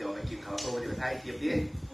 เตี๋ยวไปกินข้าวโซ่เดี๋ยวไทยเทียบดิ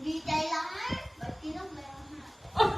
ดีใจร้ายแบบกินน้ำแมวค่ะ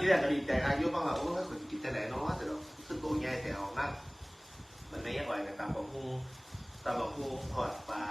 ที่แรกก็ดีใจอายุบ้างว่าโอ้ยคนกินแต่ไหนเนาะแต่เราขึ้นตัวใหญ่แต่เอามากมันไม่ยังไหวกับตำบักฮูตำบักฮูทอดปลา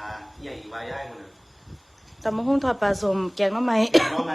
ใหญ่วายย่ายมันตำมะฮุ่งทอดปลาสมแกงหน้ำไหมเพราะไง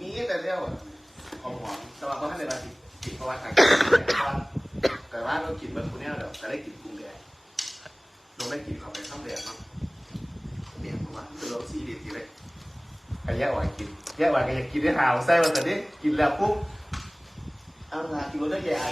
มีแต่เรียวของหอมแต่ว่าเขาให้ในราศีกินเพราะว่าทางแต่ว่าเรากินแบบคุณเนี่ยเดี๋ยวจะได้กินกุ้งแดงเราไม่กินเขาไปข้าวแดงเนาะเดี่ยเพราะว่าคือเราซีดีทีเลยไอ้แย่หวานกินแย่หวานก็อยากกินได้หาวไส้มาแต่นี้กินแล้วปุ๊บเอาละกินรสได้ใหญ่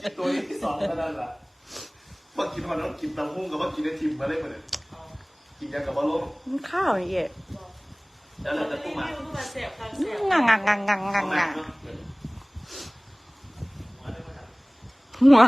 กินตัวนี้ที่สองเท่านั้ละพอกินวันนั้นกินตำหุ้งกับว่ากินได้ทิมมาเลยเหมือนกินยากับว่าล้มมันข้าวนี่างเอ๋แล้วเราจะปุ๊บมางังงังงังงังงังงังหัว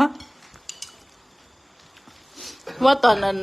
ว่าตอนนั้น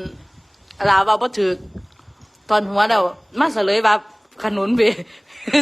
ลาว่าบ่ถือตอนหัวเรามาเสลยว่าขนุนไป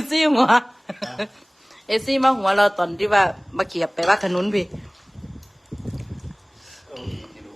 ซี่หัว เอซี่มาหัวเราตอนที่ว่ามาเกียบไปว่าขนุนไปเออไม่รู้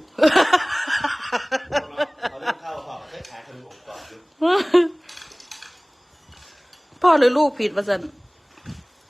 เขาเล่นข้าวขอบแค่ขายขนมกรอบอยู่พ่อหรือลูกผิดมาสัน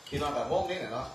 คิดว่าแบบโมกนี่เนาะ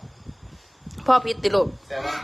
พ่อผิดติลูกแต่ว่า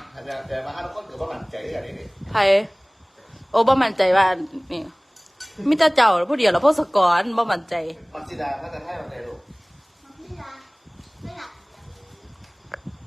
แต่ว่าถ้าเราคนถือว่ามันใจได้อย่างนี้นี่ไผโอ้บ่มั่นใจว่านี่ มิตรเจ้าผู้เดียวแล้วพ่อสกอนบ่มั่นใจมักซิดาน่าจะให้มันได้ลูกมันไม่รักไม่รัก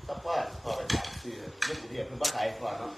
ต้องว่าพอไปขายซื้อไม่ถูกเรียคุณป้าขายก่อนเนาะ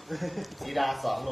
ซีดาสองโล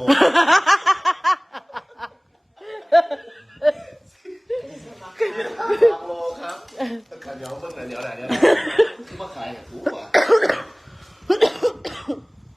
สองโลครับเดี๋ยวเพิ่งเดี๋ยวเดี๋ยวคุณป้าขายถูกกว่า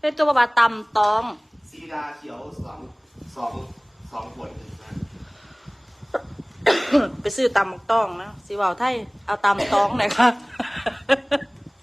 เป็นตัวบาตำตองซีดาเขียวสองสองสองขวด ไปซื้อตำบักต้องนะสิเว่าไทยเอาตำตองหน่อยค่ะ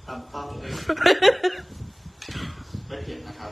ตามต้องเลยไม่เห็นนะครับ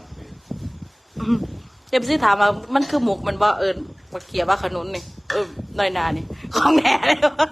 เดี๋ยวไปซื้อถามว่ามันคือหมกมันบ่เอิญมาเกียบว่าขนุนนี่เออหน่อยหนานี่ ของแหน่เลยวะ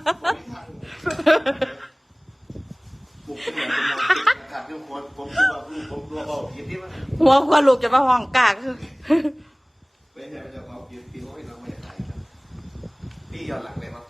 บุกเหมือนเป็นนางติดนะครับทุกคนผมคิดว่าลูกผมตัวเบาผิดที่มันหัวกว่าลูกจะมาห้องกากเป็นไงมันจะความผิดปีน้อยน้องไม่ได้ขาย ครับพี่ย้อนหลังเลยมั้ง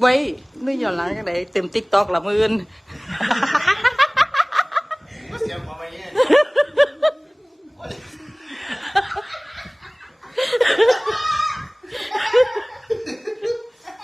ไว้ไม่ย้อนหลังกันไหนเต็มติ๊กตอกละมือนเสียงความไม่แย่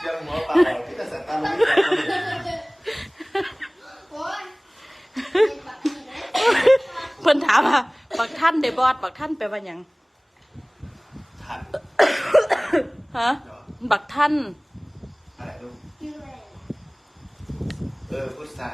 ยังหัวเปล่าที่แต่สายตาลงไม่ได้โอ้ยเป็นแบบนี้นะเพิ่นถามว่าบักท่านได้บอดบักท่านแปลว่าหยังทันฮะ บักท่านอะไรลูกชื่ออะไรเออพุทธา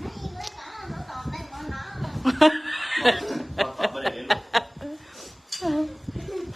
ไม่อีกเลยค่ะเราตอบได้หมดนะตอบมาเลยลูก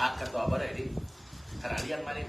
อักกันตอบมาเลยดิขนาดเรียนมาดิ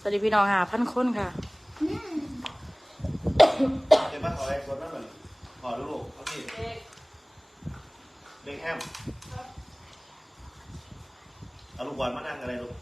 สวัสดีพี่น้องหาพันคนค่ะเดี๋ยวมาขอไอ้คนนั้นเหมือนขอลูกเขาพี่เด็กแฮม เอาลูกบอลมานั่งอะไรลูก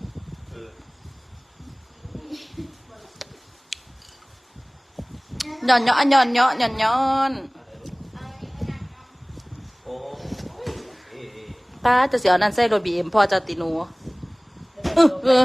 เออหย่อนเนาะหย่อนเนาะหย่อนย้อนโอ้เอ๊ะป้าจะเสียนั่นใส่รถบีเอ็มพอจะติหนูเออเออ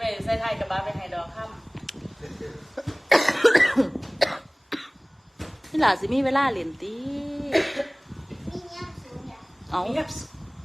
ไม่ใส่ไทยกับบ้าไปไฮดอค่นี่หลาสิมีเวลาเล่นตีมีเงี้ยสูงอย่างเอาำยับ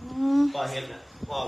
อืมพ่อเห็นอะ พ่อ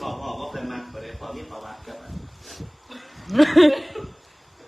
พ่อพ่อก็เคยมาประเดี๋ยวพ่อมีประวัติกับอะ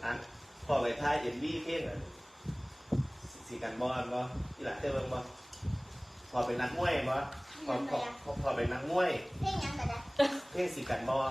อะพ่อไปท่ายเอ็มบี้เพ่งอะสีกันบอลบ่ที่หลังเจ้าเบิ่งบ่พ่อเป็นนักมวยบ่พ่อพ่อพ่อพ่อเป็นนักมวยเพ่งยังกันนะเพ่งสีกันบอล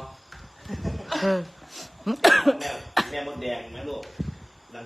เออแม่แม่มดแดงแม่ลูก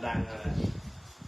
ดังๆอะไร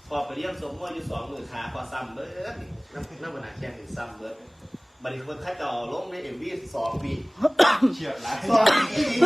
พอไปเรียนสมมติอยู่สองมือขาพอซ้ำเบิดนี่น้ำน้ำมันหนาแข้งถึงซ้ำเบิด บัดนี้คนข้าจอลงในเอ็มวีสองวีเฉียบไรสองวีอีดี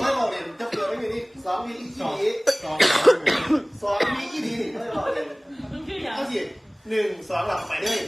ไม่บอกเนี่ยเจ้าเกิดไม่มีนี่สองวีอีดีสองสองวีอีดีนี่ไม่บอกเลยเอาสิหนึ่งสองหลับไปเลย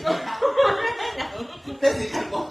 เทศสีกันบอก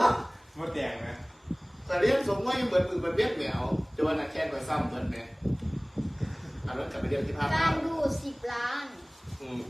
มดแดงนะแต่เรียนสมมติยังเบิดปึกเบิดเบี้ยแหมวจะว่าหนาแข้งไปซ้ำเบิดไหมอันนั้นกลับไปเรียนที่ภาคการดูสิบล้าน อืม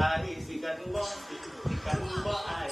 อาดีสิกันบ่สิกันบ่อาย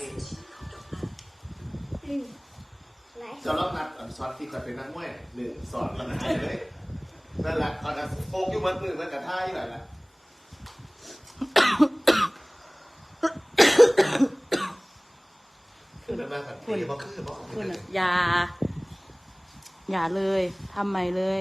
จะรอบนัดอันซอสที่เคยเป็นนักมวยหนึ่งสอนกันหายเลยนั่นแหละตอนนั้นโฟกอยู่มันมือมันกระท่ายอยู่ไหนล่ะคือมันมาแบบนี้เพราะคือเพราะคุณอะอย่า อย่าเลยทำใหม่เลย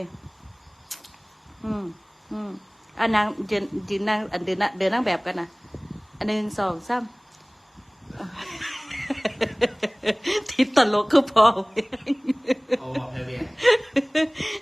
อืมอืมอันนางเดินยืนนั่งอันเดินนะเดินนั่งแบบกันนะอันหนึ่งสองสาม ทิศตลกคือพอเอาบอกแม่แม่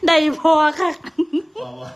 ได้พอค่ะ พอว่า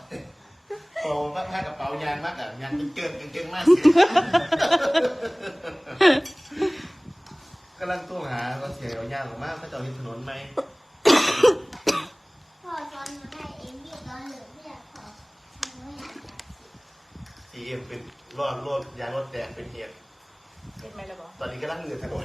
พอว่าถ้ากระเป๋ายานมากอะยานเกินเกินมากกำลังตัวหาว่าเสียเอายานออกมาเขาจะเอาที่ถนนไหมพ่อสอนมาได้เองที่ตอนเหลือเนี่ยพ่อไม่อยากซีเอ็มเป็นรอดรถยางรถแดงเป็นเหตุเป็นไหมล่ะบอกตอนนี้ก็ลังเหนือถนน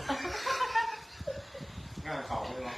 งานเขาเลยมั้ง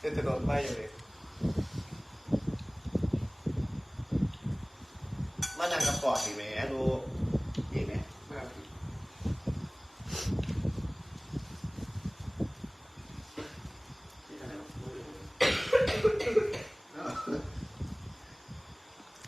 เป็นถนนไปอยู่เลยมานั่งกับปอดอีกไหมดูอีกไหมมาผิด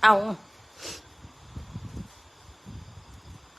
เอา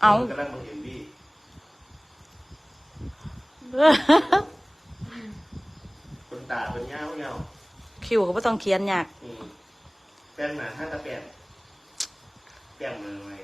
เอา กำลังมองเห็นพี่คน ตาเป็นเงาเงาคิวก็ไม่ต้องเขียนยากอืมแป้งหนาถ้าจะแป้งแป้งมาไว้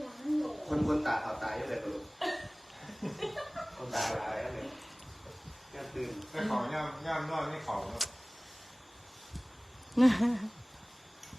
หลังหนูคนคนตาเขาตายยังไงกระลุกคนตาตายยังไงแก้ตื่นแต่เขาย่ำย่ำนอนไม่เขาเนาะ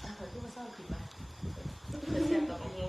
อะเปิดที่มาซ่อมผิดไหมเป็นเสียงต่อไปนี้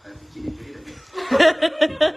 ใครไปกินอีกที่ไหน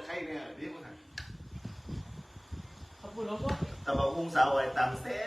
ใครเนี่ยเรียกมันขอบคุณแล้วก็ตะบะหุ้งสาวไว้ตำแซ่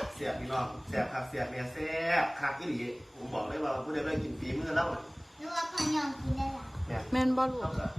บเสียบพี่น้องแซ่บคักเสียบเนี่ยแซ่บคักที่ดีผมบอกเลยว่าผู้ใดได้กินฝีมือแล้วอะนึกว่าพ่อยอมกินได้หรอเนี่ยแม่นบอลเท่ากับ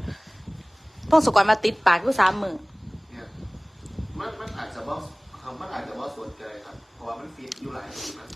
ต้องสกอนมาติดปากกูสามมือเนี่ยมันมันอาจจะว่ามันอาจจะว่าส่วนเกินครับเพราะว่ามันฟิตอยู่หลายสีมัน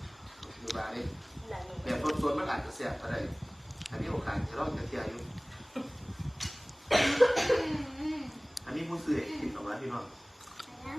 อยู่หลายนี่หลายมือแบบส่วนๆมันอาจจะแซ่บก็ได้อันนี้โอกาสจะลองจะเทียอยู่ อืมอันนี้ผู้สื่อกินออกมาพี่น้องนะ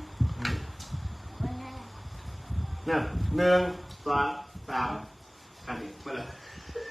วันนั้นเนี่ยหนึ่งสองสามอันนี้มาเลย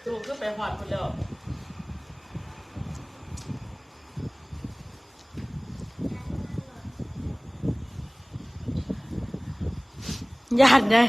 ถูกขึ้นไปหอดคนเดียวญาติเลย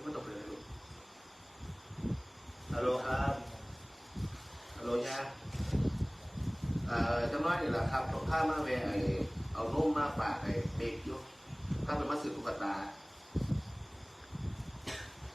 ไม่ตกเลยลูกฮัลโหลครับฮัลโหลยาเอ่อจำน้อยนี่แหละครับผมข้ามาแวะไอ้เอานุ่มมาฝากไอ้เด็กอยู่ ถ้าเป็นมาสื่อตุ๊กตา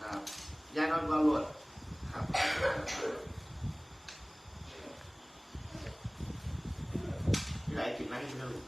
ครับยายนอนวอลลวดครับที่ไหนกินนั่งกินนั่งลูก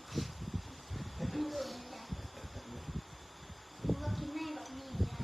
นึกว่ากินได้แบบนี้นะ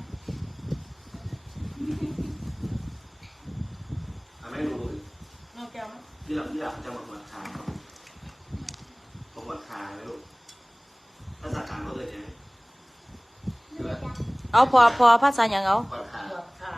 ทำให้รู้นอกแก้วไหมที่หลังที่หลังจะหมดหมดคาครับผมหมดคาไหมลูกภาษากลางเขาเลยใช่ไหม ไม่ได้จับ เอาพอพอภาษาอย่างเอาหมดคาหลอดขา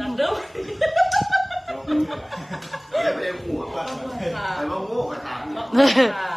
ดังเด้อลงมือเลยแล้วไปเรียนหัวขาไปว่าโง่กว่าถามบัเนี่ยกขา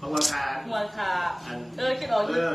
บางวันคาหัวขาอันเออคิดออกอเอยู่อ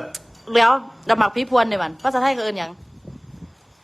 แล้วดำหมักพี่พวนในวันภาษาไทยก็เอินอย่าง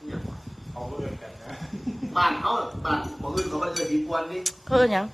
เนี่ยเขาก็เอินกันนะบ้านเขาบ้านหมออื่นเขาไม่เคยดีกวนนี่เขาเอินอย่าง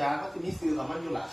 จ้าก็จะมีซื้อเขามันอยู่หล่ะ